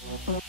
Thank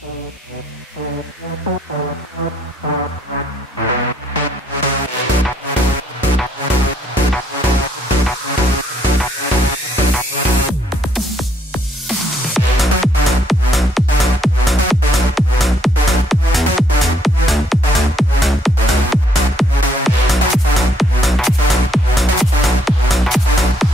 you.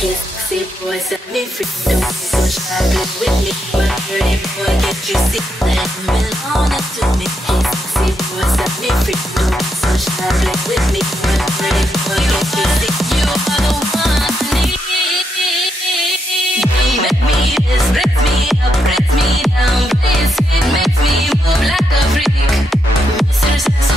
kiss, see boy, set me free. Don't be so play with me. My dirty boy, can't you see I'm to me? See boy, set me free.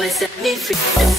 boy, set me free. Don't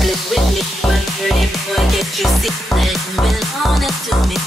play with me. one dirty boy, get you sick. then you belong to me.